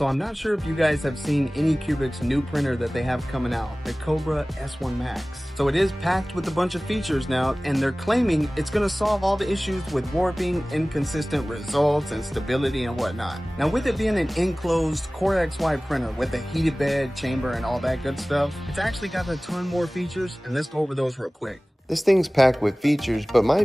So I'm not sure if you guys have seen any Anycubic's new printer that they have coming out, the Kobra S1 Max. So it is packed with a bunch of features now, and they're claiming it's gonna solve all the issues with warping, inconsistent results, and stability and whatnot. Now with it being an enclosed Core XY printer with a heated bed, chamber, and all that good stuff, it's actually got a ton more features, and let's go over those real quick. This thing's packed with features, but my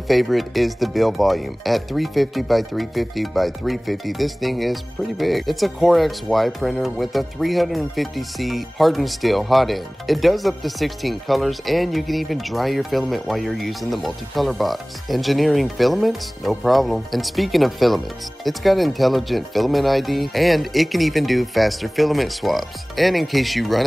favorite is the build volume. At 350 by 350 by 350, this thing is pretty big. It's a Core XY printer with a 350C hardened steel hot end. It does up to 16 colors, and you can even dry your filament while you're using the multicolor box. Engineering filaments? No problem. And speaking of filaments, it's got intelligent filament ID, and it can even do faster filament swaps. And in case you run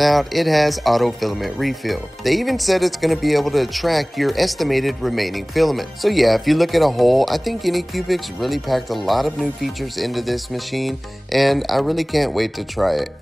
out, it has auto filament refill. They even said it's going to be able to track your your estimated remaining filament. So yeah, if you look at a whole, I think Anycubics really packed a lot of new features into this machine and I really can't wait to try it.